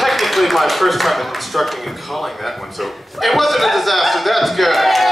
technically my first time instructing and calling that one, so it wasn't a disaster. That's good.